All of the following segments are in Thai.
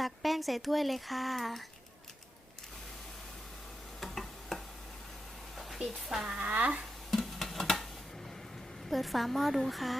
ตักแป้งใส่ถ้วยเลยค่ะ ปิดฝา เปิดฝาหม้อดูค่ะ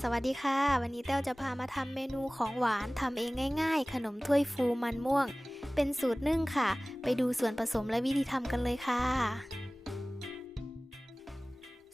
สวัสดีค่ะ วันนี้เต้วจะพามาทำเมนูของหวานทำเองง่าย ๆ ขนมถ้วยฟูมันม่วง เป็นสูตรนึ่งค่ะ ไปดูส่วนผสมและวิธีทำกันเลยค่ะ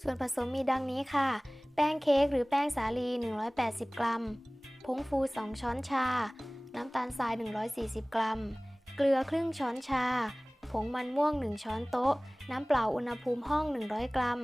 ส่วนผสมมีดังนี้ค่ะ แป้งเค้กหรือแป้งสาลี 180 กรัม ผงฟู 2 ช้อนชา น้ำตาลทราย 140 กรัม เกลือครึ่งช้อนชา ผงมันม่วง 1 ช้อนโต๊ะ น้ำเปล่าอุณหภูมิห้อง 100 กรัม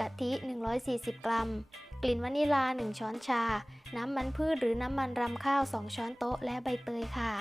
กะทิ 140 กรัม กลิ่นวานิลา 1 ช้อนชา น้ำมันพืชหรือน้ำมันรำข้าว 2 ช้อนโต๊ะ และใบเตยค่ะ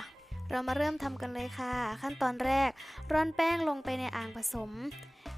เรามาเริ่มทำกันเลยค่ะ ขั้นตอนแรก ร่อนแป้งลงไปในอ่างผสม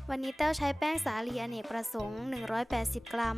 วันนี้แต้วใช้แป้งสาลีอเนกประสงค์ 180 กรัม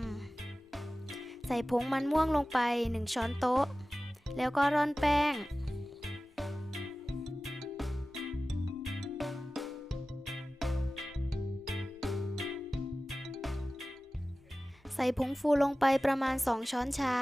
ใส่ผงมันม่วงลงไป 1 ช้อนโต๊ะ แล้วก็ร่อนแป้ง ใส่ผงฟูลงไปประมาณ 2 ช้อนชา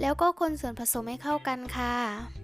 แล้วก็คนส่วนผสมให้เข้ากันค่ะ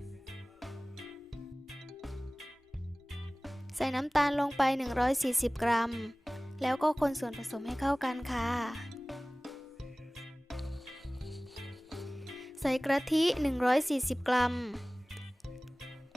ใส่น้ำตาลลงไป 140 กรัม แล้วก็คนส่วนผสมให้เข้ากันค่ะ ใส่กะทิ 140 กรัม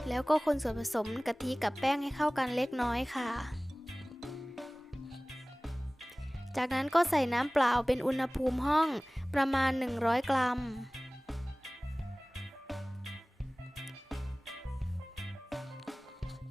แล้วก็คนส่วนผสมกะทิกับแป้งให้เข้ากันเล็กน้อยค่ะ จากนั้นก็ใส่น้ำเปล่าเป็นอุณหภูมิห้องประมาณ 100 กรัม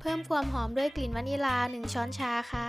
พิ่มความหอมด้วยกลิ่นวานิลา 1 ช้อนชาค่ะ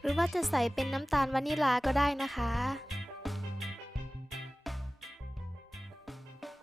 หรือว่าจะใส่เป็นน้ำตาลวานิลาก็ได้นะคะ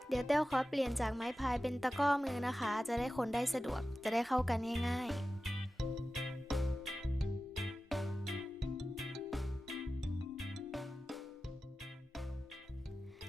เดี๋ยวเต้วขอเปลี่ยนจากไม้พายเป็นตะก้อมือนะคะ จะได้คนได้สะดวกจะได้เข้ากันง่ายๆ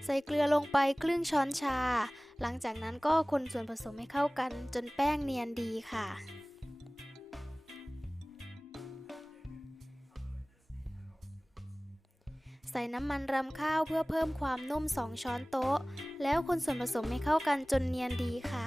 ใส่เกลือลงไปครึ่งช้อนชา หลังจากนั้นก็คนส่วนผสมให้เข้ากันจนแป้งเนียนดีค่ะ ใส่น้ำมันรำข้าวเพื่อเพิ่มความนุ่ม 2 ช้อนโต๊ะ แล้วคนส่วนผสมให้เข้ากันจนเนียนดีค่ะ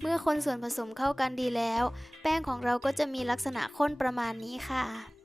เมื่อคนส่วนผสมเข้ากันดีแล้ว แป้งของเราก็จะมีลักษณะข้นประมาณนี้ค่ะ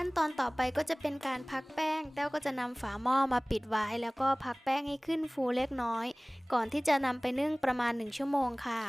ขั้นตอนต่อไปก็จะเป็นการพักแป้ง แต้วก็จะนำฝาหม้อมาปิดไว้ แล้วก็พักแป้งให้ขึ้นฟูเล็กน้อย ก่อนที่จะนำไปนึ่งประมาณ 1 ชั่วโมงค่ะ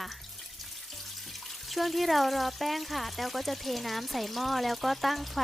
ช่วงที่เรารอแป้งค่ะ แต้วก็จะเทน้ำใส่หม้อแล้วก็ตั้งไฟ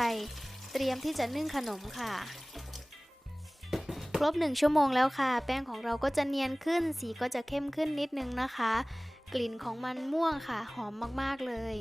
เตรียมที่จะนึ่งขนมค่ะ ครบ 1 ชั่วโมงแล้วค่ะ แป้งของเราก็จะเนียนขึ้น สีก็จะเข้มขึ้นนิดนึงนะคะ กลิ่นของมันม่วงค่ะ หอมมากๆเลย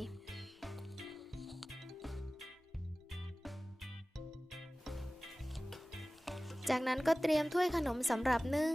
จากนั้นก็เตรียมถ้วยขนมสำหรับนึ่ง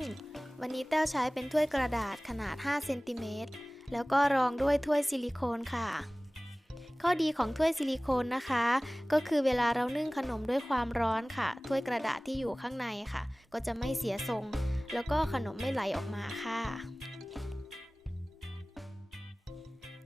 วันนี้แต้วใช้เป็นถ้วยกระดาษขนาด 5 เซนติเมตร แล้วก็รองด้วยถ้วยซิลิโคนค่ะ ข้อดีของถ้วยซิลิโคนนะคะ ก็คือเวลาเรานึ่งขนมด้วยความร้อนค่ะ ถ้วยกระดาษที่อยู่ข้างในค่ะ ก็จะไม่เสียทรง แล้วก็ขนมไม่ไหลออกมาค่ะ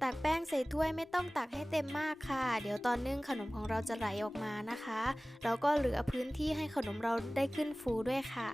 ตักแป้งใส่ถ้วยไม่ต้องตักให้เต็มมากค่ะ เดี๋ยวตอนนึ่งขนมของเราจะไหลออกมานะคะเราก็เหลือพื้นที่ให้ขนมเราได้ขึ้นฟูด้วยค่ะ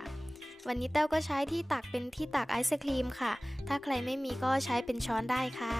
วันนี้เต้าก็ใช้ที่ตักเป็นที่ตักไอศครีมค่ะ ถ้าใครไม่มีก็ใช้เป็นช้อนได้ค่ะ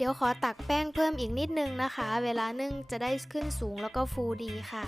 เดี๋ยวขอตักแป้งเพิ่มอีกนิดนึงนะคะ เวลานึ่งจะได้ขึ้นสูงแล้วก็ฟูดีค่ะ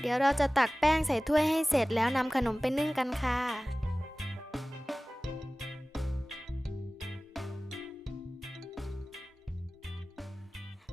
เดี๋ยวเราจะตักแป้งใส่ถ้วยให้เสร็จแล้วนำขนมไปนึ่งกันค่ะ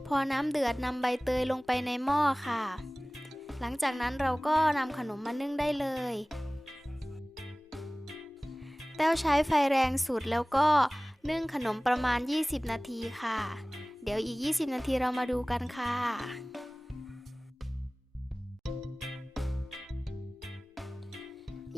พอน้ำเดือดนำใบเตยลงไปในหม้อค่ะ หลังจากนั้นเราก็นำขนมมานึ่งได้เลย แต้วใช้ไฟแรงสุดแล้วก็นึ่งขนมประมาณ 20 นาทีค่ะ เดี๋ยวอีก 20 นาทีเรามาดูกันค่ะ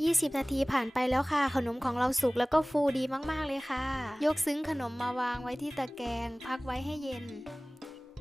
20 20 นาทีผ่านไปแล้วค่ะ ขนมของเราสุกแล้วก็ฟูดีมากๆเลยค่ะ ยกซึ้งขนมมาวางไว้ที่ตะแกรงพักไว้ให้เย็น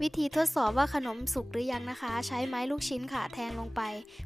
วิธีทดสอบว่าขนมสุกหรือยังนะคะ ใช้ไม้ลูกชิ้นค่ะแทงลงไป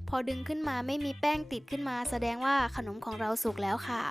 พอดึงขึ้นมาไม่มีแป้งติดขึ้นมา แสดงว่าขนมของเราสุกแล้วค่ะ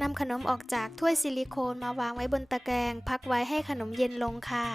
นำขนมออกจากถ้วยซิลิโคนมาวางไว้บนตะแกรงพักไว้ให้ขนมเย็นลงค่ะ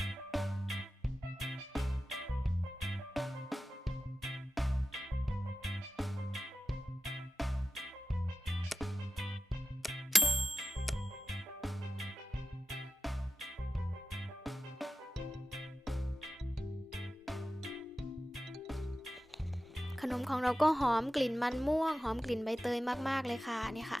ขนมของเราก็หอมกลิ่นมันม่วง หอมกลิ่นใบเตยมากๆเลยค่ะนี่ค่ะ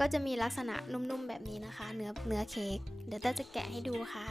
ก็จะมีลักษณะนุ่มๆแบบนี้นะคะเนื้อเนื้อเค้กเดี๋ยวเต้จะแกะให้ดูค่ะ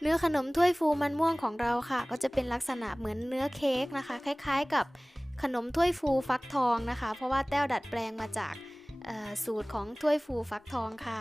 เนื้อขนมถ้วยฟูมันม่วงของเราค่ะ ก็จะเป็นลักษณะเหมือนเนื้อเค้กนะคะ คล้าย ๆ กับขนมถ้วยฟูฟักทองนะคะ เพราะว่าแต้วดัดแปลงมาจากสูตรของถ้วยฟูฟักทองค่ะ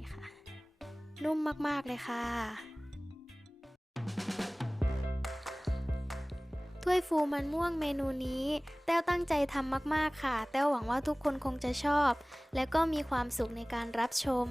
นี่ค่ะ นุ่มมาก ๆ เลยค่ะ ถ้วยฟูมันม่วงเมนูนี้ แต้วตั้งใจทำมากๆค่ะ แต้วหวังว่าทุกคนคงจะชอบ และก็มีความสุขในการรับชม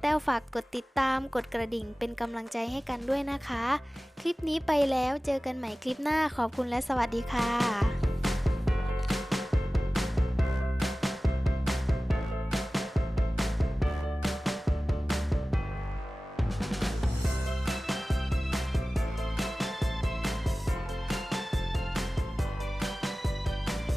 แต้วฝากกดติดตามกดกระดิ่งเป็นกำลังใจให้กันด้วยนะคะ คลิปนี้ไปแล้วเจอกันใหม่คลิปหน้าขอบคุณและสวัสดีค่ะ